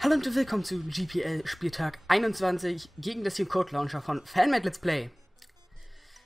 Hallo und willkommen zu GPL Spieltag 21 gegen das Team Code Launcher von FanMade Let's Play.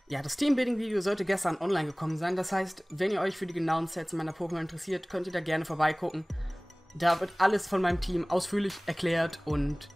Ja, das Teambuilding-Video sollte gestern online gekommen sein. Das heißt, wenn ihr euch für die genauen Sets meiner Pokémon interessiert, könnt ihr da gerne vorbeigucken. Da wird alles von meinem Team ausführlich erklärt und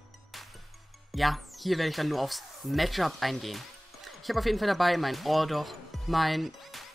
ja, hier werde ich dann nur aufs Matchup eingehen. Ich habe auf jeden Fall dabei mein Ordoch, mein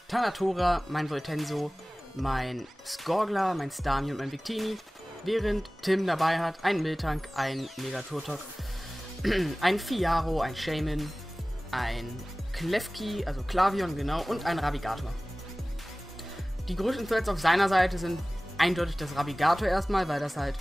Tanatora, mein Voltenso, mein Skorgler, mein Starmie und mein Victini während Tim dabei hat einen Miltank, ein Megaturtok, ein Fiaro, ein Shaman, ein Klefki, also Klavion, genau, und ein Rabigator. Die größten Threads auf seiner Seite sind eindeutig das Rabigator erstmal, weil das halt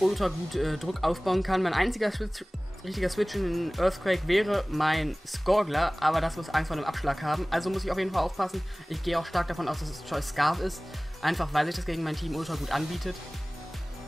ultra gut äh, Druck aufbauen kann. Mein einziger Switch, richtiger Switch in Earthquake wäre mein Skorgler, aber das muss Angst vor einem Abschlag haben. Also muss ich auf jeden Fall aufpassen. Ich gehe auch stark davon aus, dass es Choice Scarf ist. Einfach weil sich das gegen mein Team ultra gut anbietet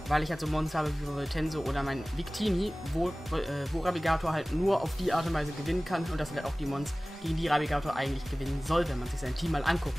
weil ich halt so Monster habe wie Voltenso oder mein Victini, wo, äh, wo Rabigator halt nur auf die Art und Weise gewinnen kann und das sind halt auch die Mons, gegen die Rabigator eigentlich gewinnen soll, wenn man sich sein Team mal anguckt.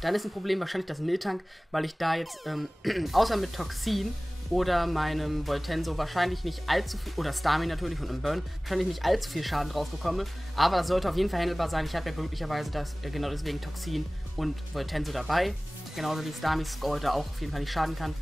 Dann ist ein Problem wahrscheinlich das Miltank, weil ich da jetzt, ähm, außer mit Toxin oder meinem Voltenso wahrscheinlich nicht allzu viel, oder Starmie natürlich und im Burn, wahrscheinlich nicht allzu viel Schaden drauf bekomme. Aber das sollte auf jeden Fall handelbar sein. Ich habe ja glücklicherweise das, äh, genau deswegen Toxin und Voltenso dabei. Genauso wie Starmie Skull da auch auf jeden Fall nicht schaden kann.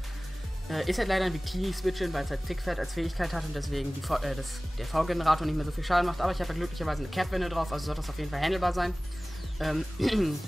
Äh, ist halt leider ein Bikini-Switch, weil es halt Thickfat als Fähigkeit hat und deswegen die, äh, das, der V-Generator nicht mehr so viel Schaden macht. Aber ich habe ja glücklicherweise eine Cap-Wende drauf, also sollte das auf jeden Fall handelbar sein. Ähm,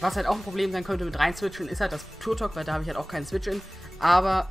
was halt auch ein Problem sein könnte mit rein switchen, ist halt das Turtok, weil da habe ich halt auch keinen Switch in. Aber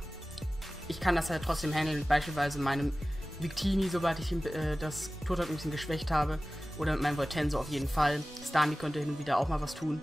ich kann das halt trotzdem handeln, mit beispielsweise meinem Victini, sobald ich äh, das Turtok ein bisschen geschwächt habe. Oder mit meinem Voltenso auf jeden Fall. Stami könnte hin und wieder auch mal was tun.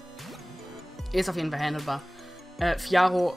Ist auf jeden Fall handelbar. Äh, Fiaro,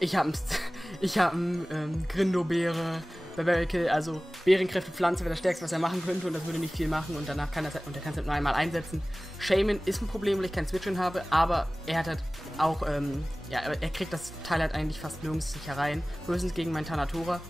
ich habe Ich habe ähm, Grindo-Beere, Barbarical, also Bärenkräfte Pflanze wäre das stärkste, was er machen könnte und das würde nicht viel machen und danach kann er und er kann es halt nur einmal einsetzen. Shaman ist ein Problem, weil ich keinen Switch habe, aber er hat halt auch, ähm, ja, er kriegt das Teil halt eigentlich fast nirgends sicher rein. Höchstens gegen meinen Tanatora.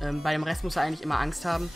Ähm, bei dem Rest muss er eigentlich immer Angst haben.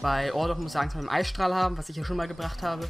Bei Ordoch muss er Angst vor dem Eisstrahl haben, was ich ja schon mal gebracht habe.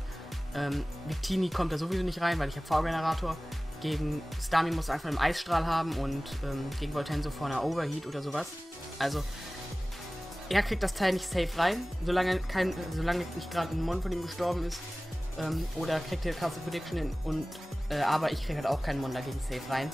Ähm, Victini kommt da sowieso nicht rein, weil ich habe V-Generator. Gegen Stami muss einfach einen Eisstrahl haben und ähm, gegen Voltenso vor einer Overheat oder sowas. Also, er kriegt das Teil nicht safe rein, solange, kein, solange nicht gerade ein Mon von ihm gestorben ist. Ähm, oder kriegt er Castle Prediction hin. Und, äh, aber ich kriege halt auch keinen Mon dagegen safe rein.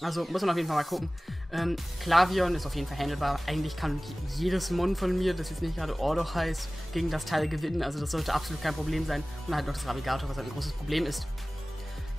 Also muss man auf jeden Fall mal gucken. Ähm, Klavion ist auf jeden Fall handelbar. Eigentlich kann jedes Mon von mir, das jetzt nicht gerade Ordoch heißt, gegen das Teil gewinnen. Also das sollte absolut kein Problem sein. Und halt noch das Ravigator, was halt ein großes Problem ist.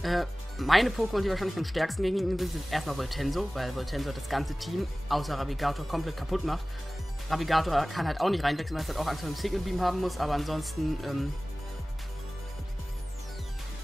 Äh, meine Pokémon, die wahrscheinlich am stärksten gegen ihn sind, sind erstmal Voltenso, weil Voltenso das ganze Team außer Rabigator komplett kaputt macht. Rabigator kann halt auch nicht reinwechseln, weil es halt auch Angst vor dem Signal Beam haben muss, aber ansonsten ähm,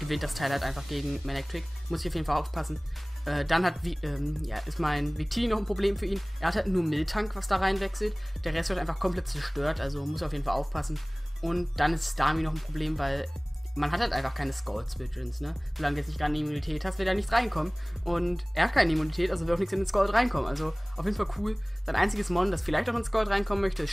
gewinnt das Teil halt einfach gegen Manectric. Muss ich auf jeden Fall aufpassen. Äh, dann hat, ähm, ja, ist mein Victini noch ein Problem für ihn. Er hat halt nur Miltank, was da reinwechselt. Der Rest wird einfach komplett zerstört, also muss auf jeden Fall aufpassen. Und dann ist Stami noch ein Problem, weil man hat halt einfach keine Scald-Switchins, ne? Solange du jetzt nicht gerade eine Immunität hast, wird er nicht reinkommen. Und er hat keine Immunität, also wird auch nichts in den Scald reinkommen. Also auf jeden Fall cool. Sein einziges Mon, das vielleicht auch in Scald reinkommen möchte, ist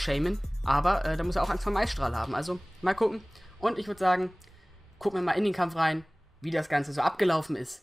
Shaman. Aber äh, da muss er auch Angst vor Maisstrahl haben. Also mal gucken. Und ich würde sagen, gucken wir mal in den Kampf rein, wie das Ganze so abgelaufen ist.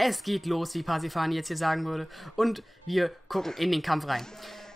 Es geht los, wie Pasifani jetzt hier sagen würde. Und wir gucken in den Kampf rein.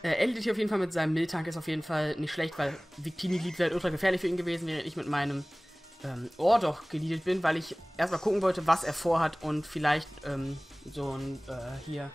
Äh, Elite hier auf jeden Fall mit seinem Miltank ist auf jeden Fall nicht schlecht, weil Victini-Lead wäre ultra gefährlich für ihn gewesen, während ich mit meinem ähm, Ordoch geleadet bin, weil ich erstmal gucken wollte, was er vorhat und vielleicht ähm, so ein äh, hier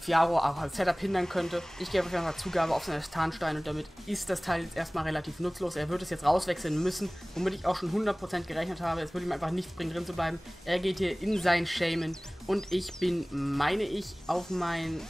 Fiaro auch als Setup hindern könnte. Ich gebe auf jeden Fall Zugabe auf seinen Tarnstein und damit ist das Teil jetzt erstmal relativ nutzlos. Er wird es jetzt rauswechseln müssen, womit ich auch schon 100% gerechnet habe. Es würde ihm einfach nichts bringen, drin zu bleiben. Er geht hier in sein Shaman und ich bin, meine ich, auf mein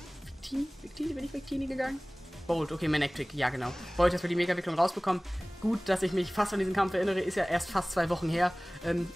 Victini? Victini? Bin ich Victini gegangen? Bolt, okay, Manectric, ja genau. Wollte jetzt für die Mega-Wicklung rausbekommen. Gut, dass ich mich fast an diesen Kampf erinnere, ist ja erst fast zwei Wochen her. Ähm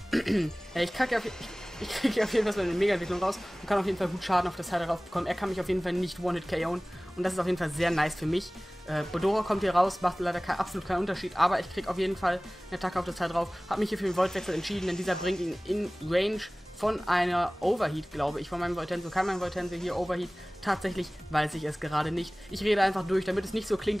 ich kacke auf, ich, ich kriege auf jeden Fall eine Mega-Entwicklung raus und kann auf jeden Fall gut Schaden auf das Teil darauf bekommen. Er kann mich auf jeden Fall nicht One-Hit KO'en und das ist auf jeden Fall sehr nice für mich. Äh, Bodora kommt hier raus, macht leider kein, absolut keinen Unterschied, aber ich kriege auf jeden Fall eine Attacke auf das Teil drauf. Habe mich hier für den Voltwechsel entschieden, denn dieser bringt ihn in Range von einer Overheat, glaube ich, von meinem Voltenso. Kann mein Voltenso hier Overheat? Tatsächlich weiß ich es gerade nicht. Ich rede einfach durch, damit es nicht so klingt,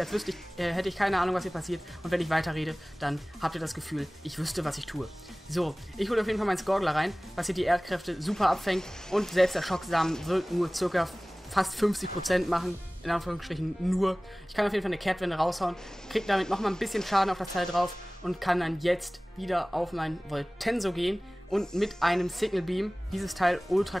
als wüsste ich, äh, hätte ich keine Ahnung, was hier passiert. Und wenn ich weiterrede, dann habt ihr das Gefühl, ich wüsste, was ich tue. So, ich hole auf jeden Fall meinen Skorgler rein, was hier die Erdkräfte super abfängt. Und selbst der Schocksamen wird nur circa fast 50% machen. In Anführungsstrichen nur. Ich kann auf jeden Fall eine Kehrtwende raushauen. Krieg damit nochmal ein bisschen Schaden auf das Teil drauf. Und kann dann jetzt wieder auf mein Voltenso gehen und mit einem Signal Beam dieses Teil ultra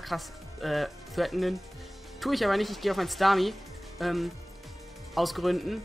krass äh, threatenen. Tue ich aber nicht, ich gehe auf mein Starmie. Ähm, aus Gründen.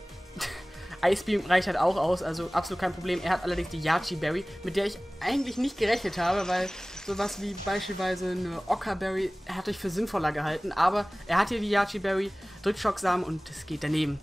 Ice Beam reicht halt auch aus, also absolut kein Problem. Er hat allerdings die Yachi Berry, mit der ich eigentlich nicht gerechnet habe, weil sowas wie beispielsweise eine Ocker Berry hatte ich für sinnvoller gehalten. Aber er hat hier die Yachi Berry, drückt Schocksamen und es geht daneben.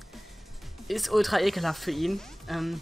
Ist ultra ekelhaft für ihn. Ähm,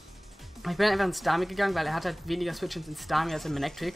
ich bin einfach ins Starmie gegangen, weil er hat halt weniger Switches in Starmie als in Manectric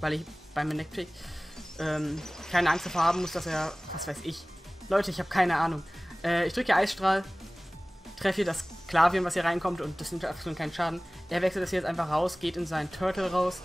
weil ich beim Manectric ähm, keine Angst davor haben muss, dass er, was weiß ich. Leute, ich habe keine Ahnung. Äh, ich drücke Eisstrahl, treffe hier das Klavier, was hier reinkommt und das nimmt absolut keinen Schaden. Er wechselt das jetzt einfach raus, geht in seinen Turtle raus.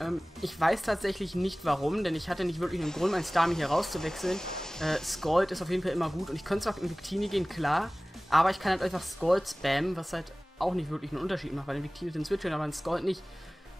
Ähm, ich weiß tatsächlich nicht warum, denn ich hatte nicht wirklich einen Grund, mein Starmie hier rauszuwechseln. Äh, Scald ist auf jeden Fall immer gut und ich könnte zwar in Victini gehen, klar, aber ich kann halt einfach Scald spammen, was halt auch nicht wirklich einen Unterschied macht, weil in Victini den Switch aber in Scald nicht.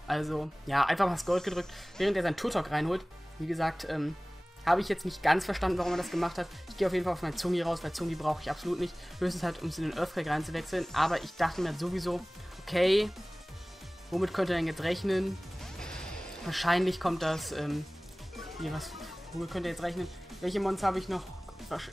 Also, ja, einfach mal das Gold gedrückt, während er seinen Turtok reinholt. Wie gesagt, ähm, habe ich jetzt nicht ganz verstanden, warum er das gemacht hat. Ich gehe auf jeden Fall auf mein Zungi raus, weil Zungi brauche ich absolut nicht. Höchstens halt, um es in den Earthquake reinzuwechseln. Aber ich dachte mir sowieso, okay, womit könnte er denn jetzt rechnen? Wahrscheinlich kommt das, ähm, hier, was, womit könnte er jetzt rechnen? Welche Monster habe ich noch?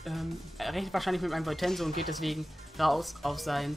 Ähm, er rechnet wahrscheinlich mit meinem Voltenso und geht deswegen raus auf sein,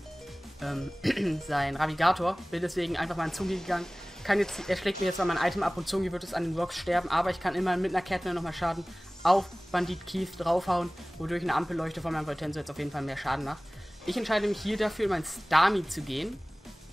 ähm, sein Ravigator. Bin deswegen einfach mal in Zungi gegangen kann jetzt, er schlägt mir jetzt mal mein Item ab und Zungi wird es an den Rocks sterben, aber ich kann immer mit einer Kette nochmal Schaden auf Bandit Keith draufhauen, wodurch eine Ampelleuchte von meinem Voltenso jetzt auf jeden Fall mehr Schaden macht. Ich entscheide mich hier dafür, mein Stami zu gehen,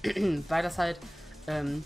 weil das halt ähm,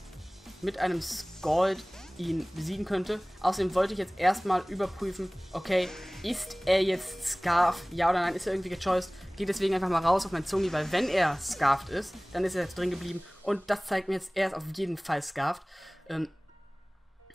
mit einem Scald ihn besiegen könnte. Außerdem wollte ich jetzt erstmal überprüfen, okay, ist er jetzt Scarf? Ja oder nein? Ist er irgendwie gechoiced? Geht deswegen einfach mal raus auf mein Zungi, weil wenn er Scarfed ist, dann ist er jetzt drin geblieben. Und das zeigt mir jetzt, er ist auf jeden Fall Scarfed. Ähm,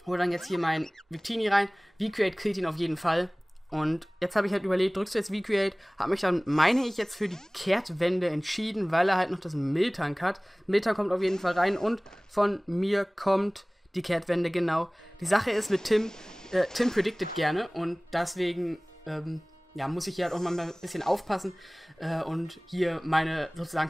hole dann jetzt hier mein Victini rein. V-Create killt ihn auf jeden Fall. Und jetzt habe ich halt überlegt, drückst du jetzt V-Create, habe mich dann, meine ich, jetzt für die Kehrtwende entschieden, weil er halt noch das Miltank hat. Miltank kommt auf jeden Fall rein und von mir kommt die Kehrtwende, genau. Die Sache ist mit Tim, äh, Tim predicted gerne und deswegen ähm, ja, muss ich hier halt auch mal ein bisschen aufpassen äh, und hier meine sozusagen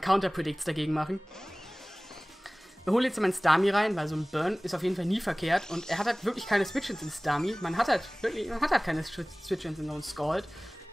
Counter-Predicts dagegen machen. Wir holen jetzt meinen Stami rein, weil so ein Burn ist auf jeden Fall nie verkehrt und er hat halt wirklich keine Switch-Ins in Stami. Man hat halt wirklich, man hat halt keine Switch-Ins in so einem Scald.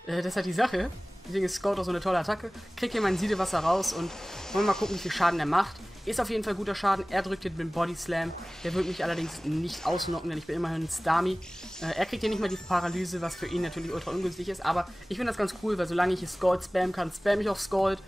Äh, das ist halt die Sache. Deswegen ist Scald auch so eine tolle Attacke. Krieg hier mein Siedewasser raus und wollen mal gucken, wie viel Schaden er macht. Ist auf jeden Fall guter Schaden. Er drückt den Body Slam. Der wird mich allerdings nicht ausnocken, denn ich bin immerhin ein Stami. Äh, er kriegt hier nicht mal die Paralyse, was für ihn natürlich ultra ungünstig ist. Aber ich finde das ganz cool, weil solange ich Scald spammen kann, spam ich auf Scald.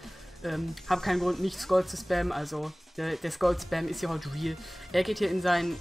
Ähm, habe keinen Grund, nicht Scald zu spammen. Also der, der Scald-Spam ist hier heute real. Er geht hier in sein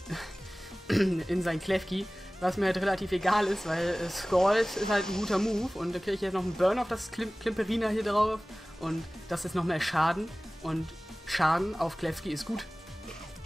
in sein Klefki, was mir halt relativ egal ist, weil äh, Scald ist halt ein guter Move und da kriege ich jetzt noch einen Burn auf das Klim Klimperina hier drauf und das ist noch mehr Schaden und Schaden auf Klefki ist gut.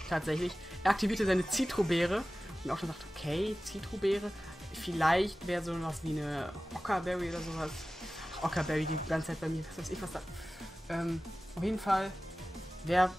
Tatsächlich. Er aktivierte seine Zitrobeere und auch schon sagt, okay, Zitrobeere. Vielleicht wäre so was wie eine Ockerberry oder sowas. Ockerberry die ganze Zeit bei mir, was weiß ich was da. Ähm, auf jeden Fall gäbe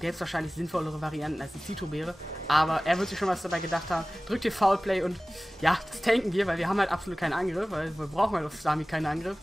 es wahrscheinlich sinnvollere Varianten als die Zitrobeere. Aber er wird sich schon was dabei gedacht haben. Drückt ihr Foulplay und ja, das tanken wir, weil wir haben halt absolut keinen Angriff, weil wir brauchen halt auf Slami keinen Angriff.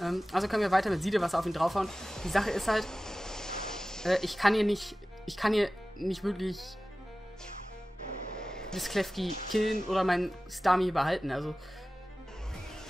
Ähm, also können wir weiter mit Siedewasser auf ihn draufhauen. Die Sache ist halt, äh, ich kann hier nicht, ich kann hier nicht wirklich das Klefki killen oder meinen Stami behalten. Also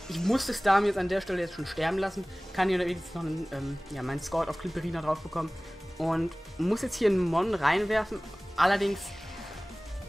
ich musste Stami jetzt an der Stelle jetzt schon sterben lassen. Kann hier wenigstens noch einen, ähm, ja, meinen Scout auf Klimperina drauf bekommen. Und muss jetzt hier einen Mon reinwerfen. Allerdings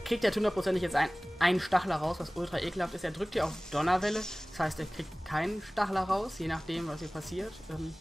kriegt er hundertprozentig jetzt ein, einen Stachler raus, was ultra ekelhaft ist. Er drückt hier auf Donnerwelle. Das heißt, er kriegt keinen Stachler raus, je nachdem, was hier passiert. Ähm,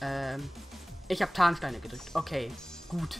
ähm, ich habe Tarnsteine gedrückt. Okay, gut.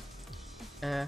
Äh,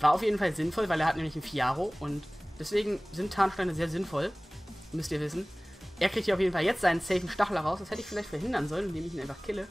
war auf jeden Fall sinnvoll, weil er hat nämlich einen Fiaro und deswegen sind Tarnsteine sehr sinnvoll. Müsst ihr wissen. Er kriegt hier auf jeden Fall jetzt seinen safen Stachler raus. Das hätte ich vielleicht verhindern sollen, indem ich ihn einfach kille.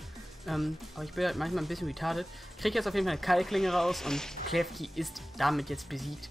Ähm, aber ich bin halt manchmal ein bisschen retarded. Krieg jetzt auf jeden Fall eine Keilklinge raus und Klefki ist damit jetzt besiegt.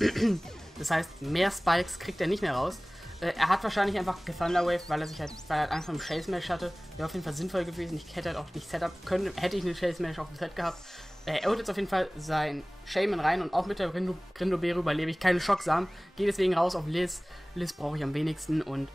das heißt, mehr Spikes kriegt er nicht mehr raus. Äh, er hat wahrscheinlich einfach Thunderwave, weil er sich halt, weil er halt Angst vor dem Chase Smash hatte. Wäre auf jeden Fall sinnvoll gewesen. Ich hätte halt auch nicht Setup können, hätte ich eine Chase Smash auf dem Set gehabt. Äh, er holt jetzt auf jeden Fall sein Shaman rein und auch mit der Grindo Grindobeere überlebe ich keine Schocksamen. Gehe deswegen raus auf Liz. Liz brauche ich am wenigsten und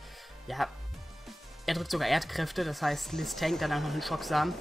ja, er drückt sogar Erdkräfte, das heißt Liz tankt dann noch einen Schocksamen.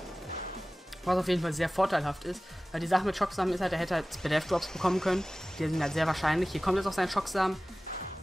Was auf jeden Fall sehr vorteilhaft ist. Weil die Sache mit Schocksamen ist halt, er hätte halt Death Drops bekommen können. Die sind halt sehr wahrscheinlich. Hier kommt jetzt auch sein Schocksamen.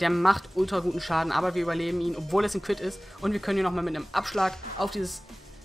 Der macht ultra guten Schaden, aber wir überleben ihn, obwohl es ein Quit ist. Und wir können hier nochmal mit einem Abschlag auf dieses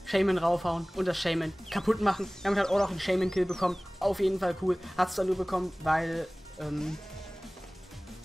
Shaman raufhauen und das Shaman kaputt machen. Damit hat auch noch einen Shaman-Kill bekommen. Auf jeden Fall cool. Hat es dann nur bekommen, weil, ähm,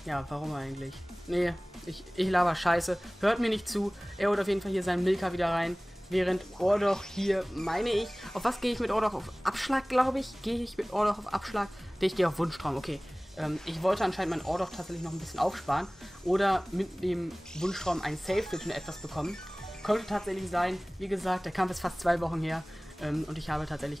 ja, warum eigentlich? Nee, ich, ich laber scheiße. Hört mir nicht zu. Er holt auf jeden Fall hier seinen Milka wieder rein. Während Ordoch hier, meine ich, auf was gehe ich mit Ordoch? Auf Abschlag, glaube ich. Gehe ich mit Ordoch auf Abschlag? Ich gehe auf Wunschtraum, okay. Ähm, ich wollte anscheinend meinen Ordoch tatsächlich noch ein bisschen aufsparen. Oder mit dem Wunschtraum einen Safe-Switch und etwas bekommen. Könnte tatsächlich sein. Wie gesagt, der Kampf ist fast zwei Wochen her. Ähm, und ich habe tatsächlich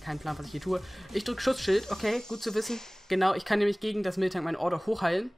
keinen Plan, was ich hier tue. Ich drücke Schutzschild, okay, gut zu wissen. Genau, ich kann nämlich gegen das Miltank meinen Ordoch hochheilen.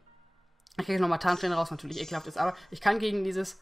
Ich kriege nochmal Tarnsteine raus, natürlich ekelhaft ist, aber ich kann gegen dieses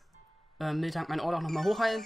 äh, Miltank meinen Ordoch nochmal hochheilen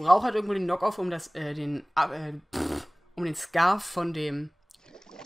braucht halt irgendwo den Knockoff, um das, äh, den, äh, pff, um den Scarf von dem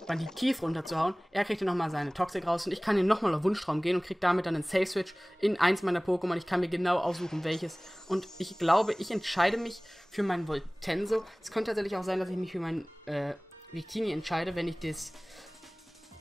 Bandit Keith runterzuhauen. Er kriegt hier nochmal seine Toxic raus und ich kann hier nochmal auf Wunschtraum gehen und krieg damit dann einen Safe Switch in eins meiner Pokémon. Ich kann mir genau aussuchen, welches. Und ich glaube, ich entscheide mich für meinen Voltenso. Es könnte tatsächlich auch sein, dass ich mich für meinen äh, Victini entscheide, wenn ich das,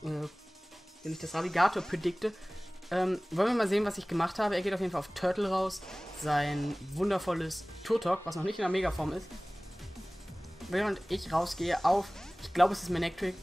äh, wenn ich das Ravigator predikte. Ähm, wollen wir mal sehen, was ich gemacht habe. Er geht auf jeden Fall auf Turtle raus. Sein wundervolles Turtok, was noch nicht in der Megaform ist. Während ich rausgehe auf, ich glaube es ist Manectric,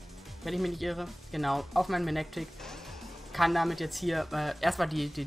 wenn ich mich nicht irre. Genau, auf meinen Manectric. Kann damit jetzt hier äh, erstmal die, die,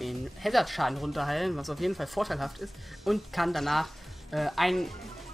den Hazard-Schaden runterheilen, was auf jeden Fall vorteilhaft ist. Und kann danach äh, ein,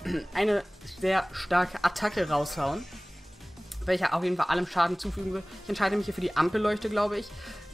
eine sehr starke Attacke raushauen welcher auf jeden Fall allem Schaden zufügen will. Ich entscheide mich hier für die Ampelleuchte, glaube ich.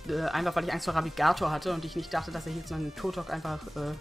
Äh, einfach weil ich Angst vor Ravigator hatte und ich nicht dachte, dass er hier so einen Totok einfach äh,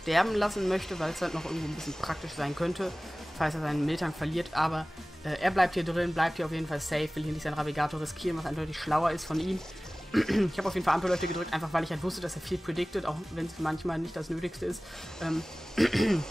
sterben lassen möchte, weil es halt noch irgendwo ein bisschen praktisch sein könnte, falls er seinen Miltank verliert. Aber äh, er bleibt hier drin, bleibt hier auf jeden Fall safe, will hier nicht seinen Ravigator riskieren, was eindeutig schlauer ist von ihm. ich habe auf jeden Fall Ampelleute gedrückt, einfach weil ich halt wusste, dass er viel predicted, auch wenn es manchmal nicht das Nötigste ist. Ähm,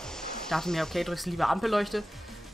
dachte mir, okay, drückst lieber Ampelleuchte.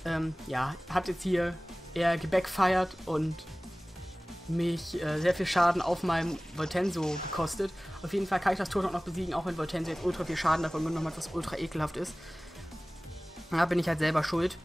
Ähm, ja, hat jetzt hier eher gebackfired und mich äh, sehr viel Schaden auf meinem Voltenso gekostet. Auf jeden Fall kann ich das Tor noch besiegen, auch wenn Voltenso jetzt ultra viel Schaden davon genommen hat, was ultra ekelhaft ist. Da bin ich halt selber schuld.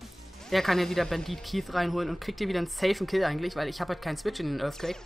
Er kann ja wieder Bandit Keith reinholen und kriegt hier wieder einen safen Kill eigentlich, weil ich habe halt keinen Switch in den Earthquake.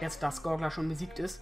Jetzt da Skorgler schon besiegt ist.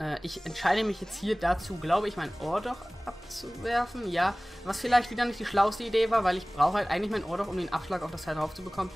Äh, ich entscheide mich jetzt hier dazu, glaube ich, mein Ohr doch abzuwerfen. Ja, was vielleicht wieder nicht die schlauste Idee war, weil ich brauche halt eigentlich mein Ohr doch, um den Abschlag auf das Teil drauf zu bekommen.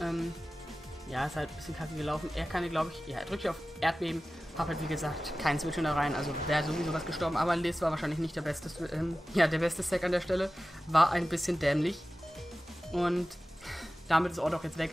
Ähm, ja, ist halt ein bisschen kacke gelaufen. Er kann, glaube ich, ja, er drückt hier auf Erdbeben. Hab halt, wie gesagt, keinen Switch da rein. Also wäre sowieso was gestorben. Aber Liz war wahrscheinlich nicht der beste, ähm, ja, der beste Stack an der Stelle. War ein bisschen dämlich. Und damit ist Ordok jetzt weg.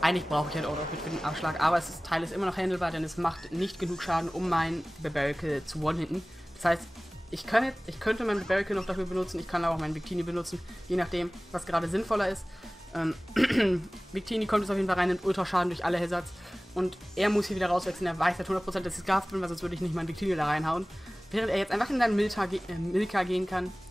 Eigentlich brauche ich halt Ordok mit für den Abschlag. Aber das Teil ist immer noch handelbar, denn es macht nicht genug Schaden, um mein Beberical zu one-hitten. Das heißt, ich, kann jetzt, ich könnte mein Beberical noch dafür benutzen. Ich kann auch meinen Bikini benutzen. Je nachdem, was gerade sinnvoller ist. Ähm, Victini kommt jetzt auf jeden Fall rein, nimmt Ultraschaden durch alle Hazards. Und er muss hier wieder rauswechseln. Er weiß halt 100%, dass ich Scarf bin, weil sonst würde ich nicht meinen Victini da reinhauen. Während er jetzt einfach in seinen Milka, äh, Milka gehen kann,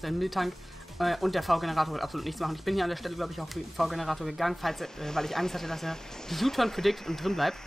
seinen Miltank, äh, und der V-Generator wird absolut nichts machen. Ich bin hier an der Stelle, glaube ich, auch für den V-Generator gegangen, falls äh, weil ich Angst hatte, dass er die U-Turn predicted und drin bleibt.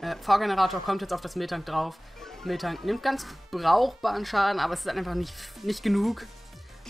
Äh, V-Generator kommt jetzt auf das Miltank drauf. Miltank nimmt ganz brauchbaren Schaden, aber es ist einfach nicht, nicht genug.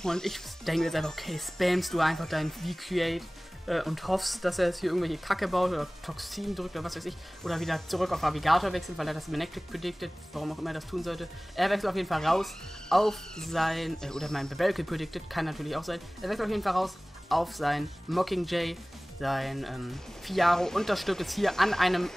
Und ich denke jetzt einfach, okay, spammst du einfach dein V-Create äh, und hoffst, dass er jetzt hier irgendwelche Kacke baut oder Toxin drückt oder was weiß ich. Oder wieder zurück auf Navigator wechselt, weil er das Manectric predicted, warum auch immer er das tun sollte. Er wechselt auf jeden Fall raus auf sein, äh, oder mein Bebelke predicted, kann natürlich auch sein. Er wechselt auf jeden Fall raus auf sein Mockingjay, sein ähm, Fiaro und das stirbt jetzt hier an einem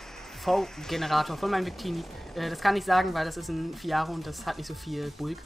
V-Generator von meinem Victini. Äh, das kann ich sagen, weil das ist ein Fiaro und das hat nicht so viel Bulk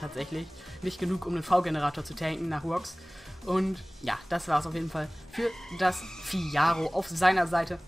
tatsächlich. Nicht genug, um den V-Generator zu tanken nach Rocks. Und ja, das war es auf jeden Fall für das Fiaro auf seiner Seite.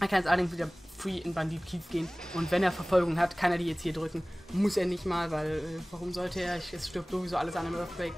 Er kann jetzt allerdings wieder free in Bandit Keith gehen. Und wenn er Verfolgung hat, kann er die jetzt hier drücken. Muss er nicht mal, weil äh, warum sollte er? Es stirbt sowieso alles an einem Earthquake.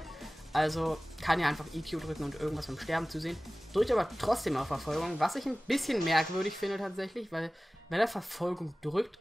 Also kann ja einfach EQ drücken und irgendwas beim Sterben zu sehen. Drückt aber trotzdem auf Verfolgung, was ich ein bisschen merkwürdig finde tatsächlich, weil wenn er Verfolgung drückt,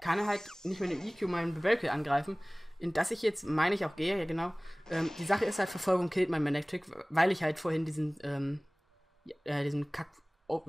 kann er halt nicht mit dem EQ meinen Bewölke angreifen. In das ich jetzt, meine ich, auch gehe, ja genau. Ähm, die Sache ist halt, Verfolgung killt mein Manectric, weil ich halt vorhin diesen, ähm, äh, diesen Kack... Oh,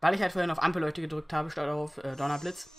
weil ich halt vorhin auf Ampelleuchte gedrückt habe, statt auf äh, Donnerblitz.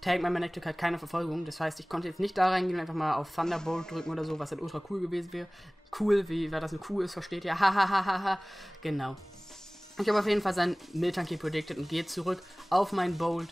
Tag mein Manectric halt keine Verfolgung. Das heißt, ich konnte jetzt nicht da reingehen und einfach mal auf Thunderbolt drücken oder so, was halt ultra cool gewesen wäre. Cool, wie wer das eine Kuh ist, versteht ja. Hahaha. genau. Ich habe auf jeden Fall seinen Miltank predicted und gehe zurück auf meinen Bolt.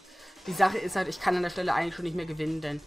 Die Sache ist halt, ich kann an der Stelle eigentlich schon nicht mehr gewinnen, denn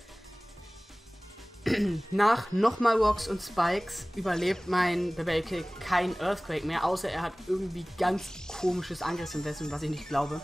nach nochmal Rocks und Spikes überlebt mein Bebelke kein Earthquake mehr, außer er hat irgendwie ganz komisches Angriffsinvestment, was ich nicht glaube.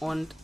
Und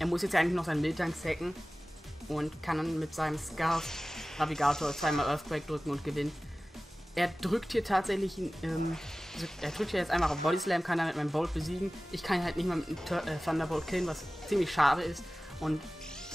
er muss jetzt eigentlich noch seinen Miltank sacken und kann dann mit seinem Scarf Navigator zweimal Earthquake drücken und gewinnen. Er drückt hier tatsächlich, ähm, also er drückt hier jetzt einfach auf Body Slam, kann er mit meinem Bolt besiegen. Ich kann ihn halt nicht mal mit einem äh, Thunderbolt killen, was ziemlich schade ist. Und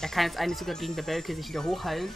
er kann jetzt eigentlich sogar gegen Bebelke sich wieder hochheilen.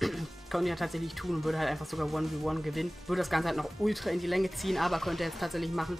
Konnte ja tatsächlich tun und würde halt einfach sogar 1v1 gewinnen. Würde das Ganze halt noch ultra in die Länge ziehen, aber könnte er jetzt tatsächlich machen.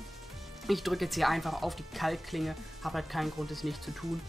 Ich drücke jetzt hier einfach auf die Kalkklinge, habe halt keinen Grund, es nicht zu tun.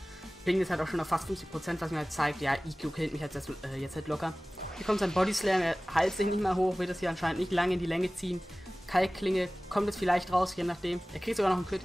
Ping ist halt auch schon auf fast 50%, was mir halt zeigt, ja, EQ killt mich halt jetzt, äh, jetzt halt locker. Hier kommt sein Body Slam, er heilt sich nicht mal hoch, wird das hier anscheinend nicht lange in die Länge ziehen. Kalkklinge kommt jetzt vielleicht raus, je nachdem. Er kriegt sogar noch einen Crit.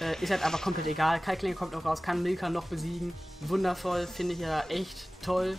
Äh, ist halt aber komplett egal. Kalkklinge kommt auch raus, kann Milka noch besiegen. Wundervoll, finde ich ja echt toll.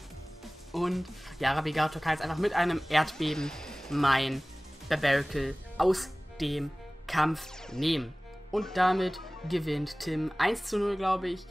Und ja, Rabigato kann jetzt einfach mit einem Erdbeben mein Barbarical aus dem Kampf nehmen. Und damit gewinnt Tim 1 zu 0, glaube ich.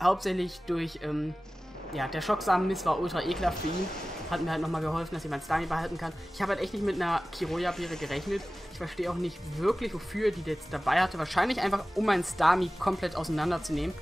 Hauptsächlich durch, ähm, ja, der Schocksamen-Miss war ultra ekelhaft für ihn. Hat mir halt nochmal geholfen, dass ich meinen Stami behalten kann. Ich habe halt echt nicht mit einer Kiroya-Beere gerechnet. Ich verstehe auch nicht wirklich, wofür die jetzt dabei hatte. Wahrscheinlich einfach, um meinen Stami komplett auseinanderzunehmen.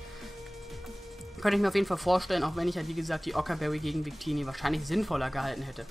Könnte ich mir auf jeden Fall vorstellen, auch wenn ich ja, wie gesagt, die Ockerberry gegen Victini wahrscheinlich sinnvoller gehalten hätte.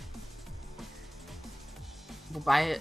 Wobei,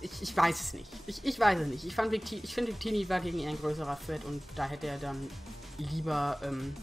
ich, ich weiß es nicht. Ich, ich weiß es nicht. Ich, ich finde, Victini war gegen ihn ein größerer Threat und da hätte er dann lieber ähm,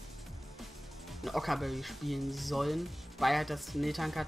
eine Ockerberry spielen sollen, er halt das Miltank hat.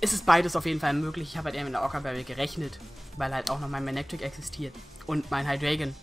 Es ist beides auf jeden Fall möglich. Ich habe halt eher mit einer Ockerberry gerechnet, weil halt auch noch mein Manectric existiert und mein Hydragon.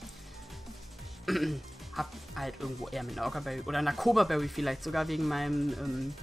hab halt irgendwo eher mit einer Ockerberry oder einer Koberberry vielleicht sogar wegen meinem ähm,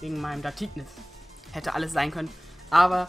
wegen meinem Datignis. Hätte alles sein können. Aber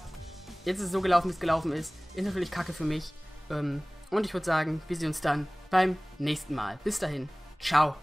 jetzt ist es so gelaufen, wie es gelaufen ist. Ist natürlich kacke für mich. Ähm, und ich würde sagen, wir sehen uns dann beim nächsten Mal. Bis dahin. Ciao.